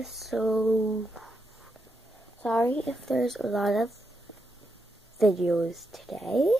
guys, so sorry if there's a lot of videos today.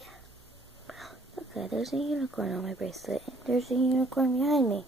Okay, there's a unicorn on my bracelet. There's a unicorn behind me.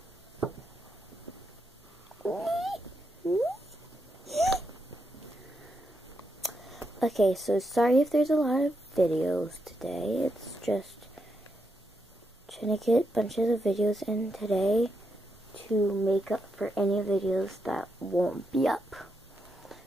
Okay, so sorry if there's a lot of videos today. It's just trying to get bunches of videos in today to make up for any videos that won't be up.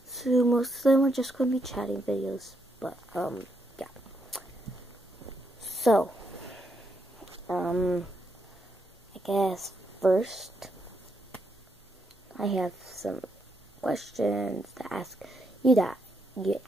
So most of them are just going to be chatting videos, but um yeah. So um I guess first I have some questions to ask you that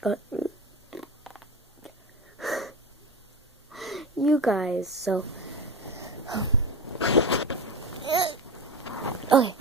got you guys so okay.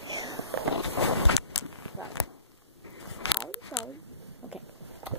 Okay.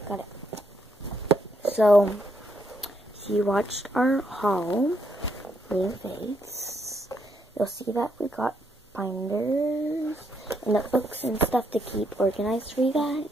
Got it. So you watched our haul you'll see that we got binders and notebooks and stuff to keep organized for you guys.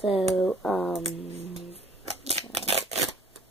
So, um,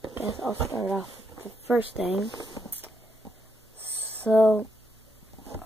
I guess I'll start off with the first thing. So,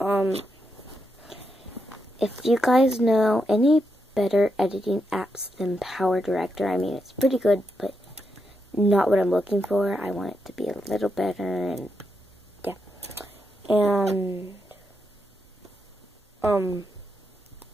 um, if you guys know any better editing apps than Power Director, I mean, it's pretty good, but not what I'm looking for. I want it to be a little better, and yeah. And, um,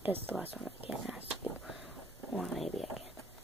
that's the last one I can ask you. Well, maybe I can.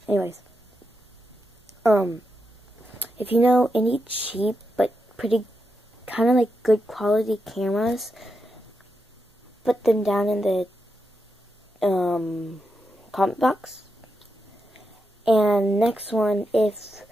Anyways, um, if you know any cheap but pretty, kind of like good quality cameras, put them down in the um comment box. And next one, if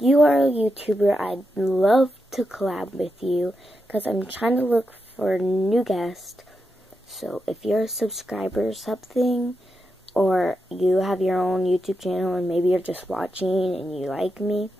you are a YouTuber, I'd love to collab with you because I'm trying to look for a new guest. So if you're a subscriber or something, or you have your own YouTube channel and maybe you're just watching and you like me,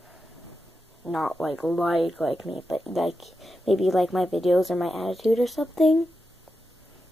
not like like like me, but like maybe like my videos or my attitude or something,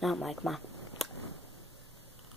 not like my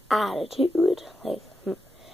attitude, like hmm,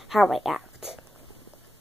how I act,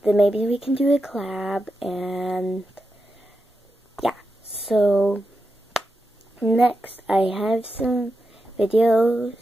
then maybe we can do a collab and yeah, so next I have some videos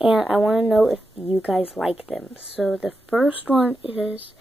and I want to know if you guys like them. So the first one is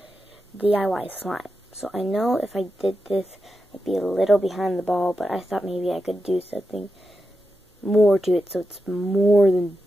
DIY slime. So I know if I did this, I'd be a little behind the ball, but I thought maybe I could do something more to it so it's more than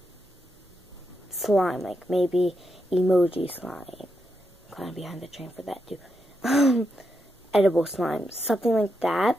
slime, like maybe emoji slime. I'm kind of behind the train for that too. Edible slime, something like that,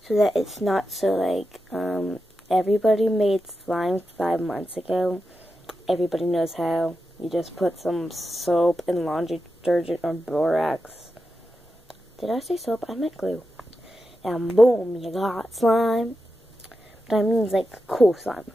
so that it's not so like um, everybody made slime five months ago. Everybody knows how. You just put some soap and laundry detergent or borax. Did I say soap? I meant glue. And boom, you got slime. But I mean like cool slime.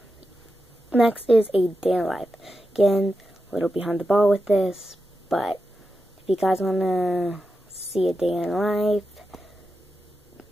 Next is a day in life. Again, a little behind the ball with this, but if you guys want to see a day in life,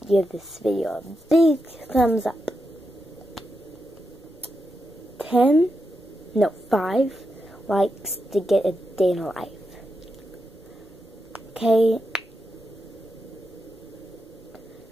give this video a big thumbs up. 10, no, 5 likes to get a day in life. Okay.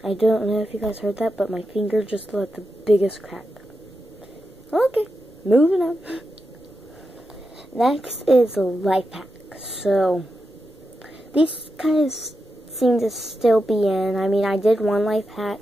I don't know if you guys heard that, but my finger just let the biggest crack. Okay, moving on. Next is a life hack. So, these kind of seem to still be in. I mean, I did one life hack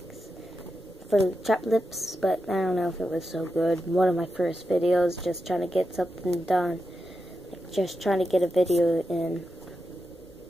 for chap lips, but I don't know if it was so good. One of my first videos, just trying to get something done. Like just trying to get a video in.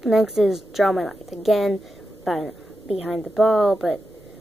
Next is Draw My Life. Again, behind the ball, but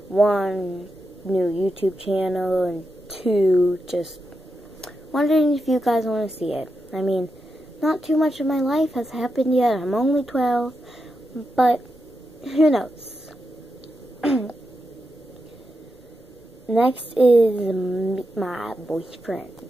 one, new YouTube channel, and two, just wondering if you guys want to see it. I mean, not too much of my life has happened yet. I'm only 12, but who knows. Next is meet my boyfriend.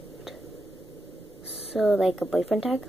So, like a boyfriend tag.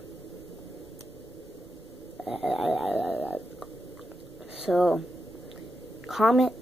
So, comment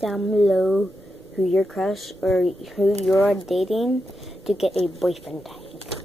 down below who your crush or who you're dating to get a boyfriend tag.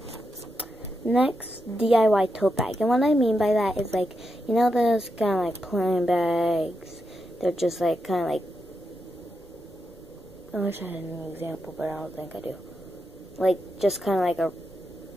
Next, DIY tote bag. And what I mean by that is like, you know those kind of like plain bags? They're just like kind of like, I wish I had an example, but I don't think I do. Like, just kind of like a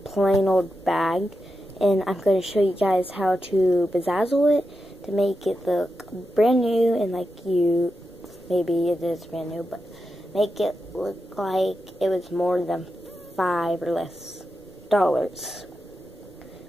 plain old bag. And I'm going to show you guys how to bezazzle it to make it look brand new and like you, maybe it is brand new, but make it look like it was more than five or less dollars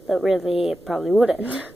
but really it probably wouldn't.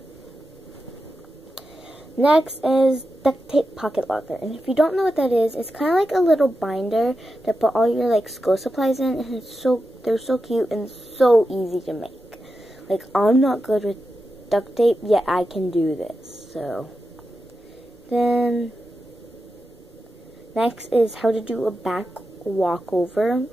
Next is duct tape pocket locker. And if you don't know what that is, it's kind of like a little binder to put all your like school supplies in and it's so they're so cute and so easy to make. Like I'm not good with duct tape, yet I can do this. So then next is how to do a back walkover.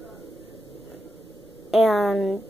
And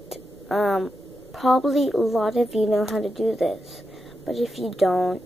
um probably a lot of you know how to do this. But if you don't,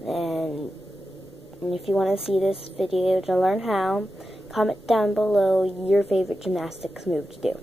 then, and if you want to see this video to learn how, comment down below your favorite gymnastics move to do.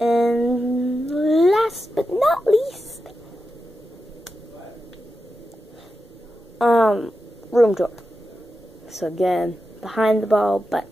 And last but not least, um, room tour. So again, behind the ball, but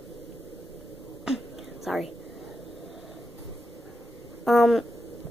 sorry. Um,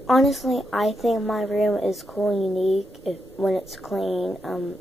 honestly, I think my room is cool and unique if, when it's clean. Um,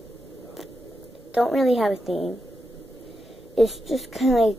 don't really have a theme. It's just kind of like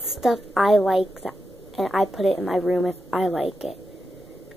stuff I like that, and I put it in my room if I like it.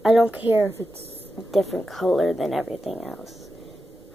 I don't care if it's a different color than everything else.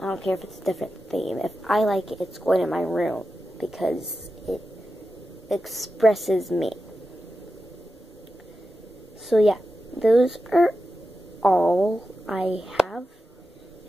I don't care if it's a different theme. If I like it, it's going in my room because it expresses me. So yeah, those are all I have.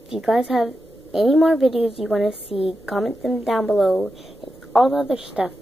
If you guys have any more videos you want to see, comment them down below. And all the other stuff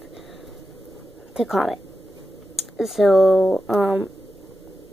to comment. So, um,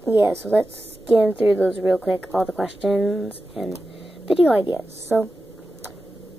yeah, so let's skim through those real quick, all the questions and video ideas. So,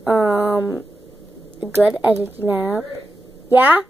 um, good editing app. Yeah?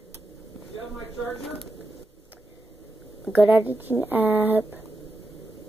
Good editing app,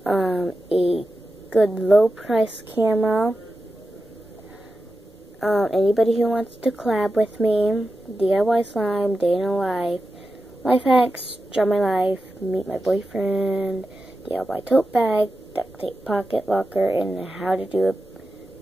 um, a good low price camera. Um, anybody who wants to collab with me, DIY slime, day in a life, life hacks, draw my life, meet my boyfriend, DIY tote bag, duct tape pocket locker, and how to do a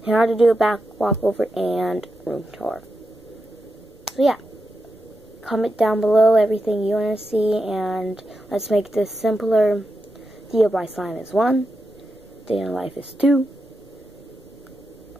how to do a back walkover and room tour. So yeah. Comment down below everything you want to see and let's make this simpler. DIY slime is 1, day in life is 2,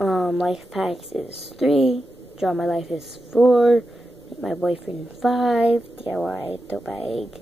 um, life hacks is 3, draw my life is 4, meet my boyfriend 5, DIY tote bag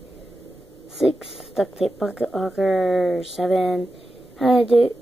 6, duct tape bucket locker 7, how to do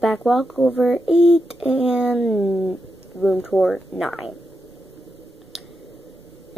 back walkover 8, and room tour 9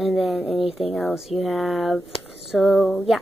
and then anything else you have. So, yeah.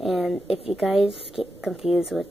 And if you guys get confused with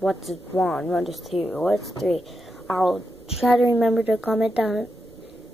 what's one, what is two, what's three, I'll try to remember to comment down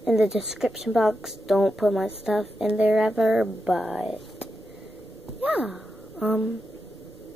in the description box. Don't put my stuff in there ever, but yeah. Um,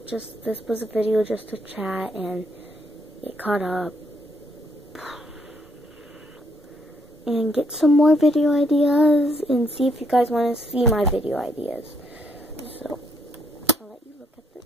just, this was a video just to chat and get caught up and get some more video ideas and see if you guys want to see my video ideas. So, I'll let you look at them.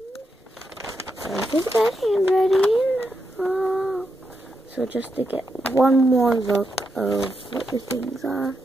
So, here's bad handwriting. Uh, so, just to get one more look of what the things are.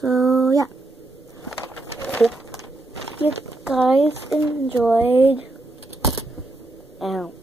So, yeah. Hope you guys enjoyed out.